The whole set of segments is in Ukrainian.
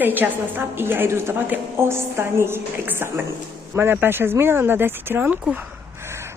Цей час настав, і я йду здавати останній екзамен. У мене перша зміна на 10 ранку,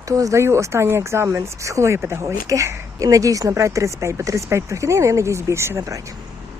то здаю останній екзамен з психології педагогіки. І надіюсь набрати 35, бо 35 прохідний, але я надіюсь більше набрати.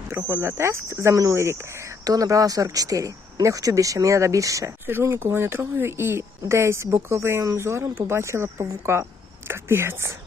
Проходила тест за минулий рік, то набрала 44. Не хочу більше, мені треба більше. Сижу, нікого не трогаю і десь боковим зором побачила павука. Капець.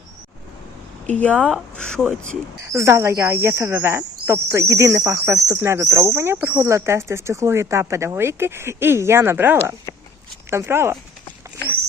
Я в шоці. Здала я ЄФВВ, тобто єдине фахове вступне випробування, проходила тести з психології та педагогіки, і я набрала, набрала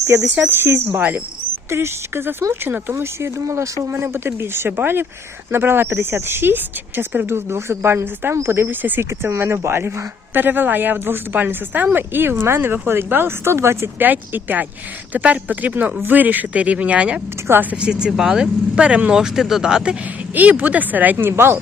56 балів. Трішечки засмучена, тому що я думала, що в мене буде більше балів. Набрала 56. Зараз переведу в 200-бальну систему, подивлюся, скільки це в мене балів. Перевела я в 200-бальну систему, і в мене виходить бал 125,5. Тепер потрібно вирішити рівняння, підкласти всі ці бали, перемножити, додати, і буде середній бал.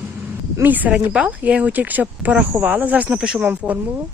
Мій середній бал, я його тільки що порахувала. Зараз напишу вам формулу.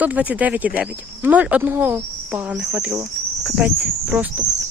129,9. 0,1 бала не хватило. Капець, просто.